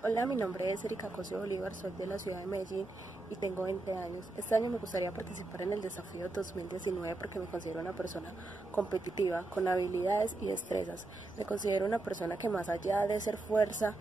Hola, mi nombre es Erika Cosio Bolívar, soy de la ciudad de Medellín y tengo 20 años. Este año me gustaría participar en el desafío 2019 porque me considero una persona competitiva, con habilidades y destrezas. Me considero una persona que más allá de ser fuerza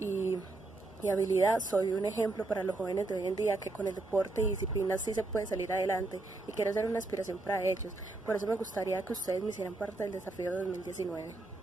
y, y habilidad, soy un ejemplo para los jóvenes de hoy en día que con el deporte y disciplina sí se puede salir adelante y quiero ser una aspiración para ellos. Por eso me gustaría que ustedes me hicieran parte del desafío 2019.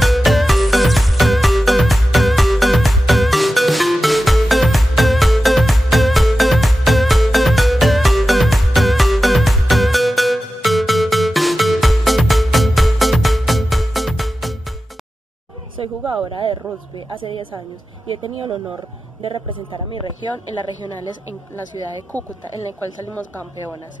Soy jugadora de rugby hace 10 años y he tenido el honor de representar a mi región en las regionales en la ciudad de Cúcuta, en la cual salimos campeonas.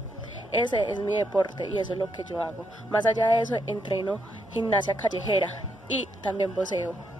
Ese es mi deporte y eso es lo que yo hago. Más allá de eso, entreno gimnasia callejera y también voceo.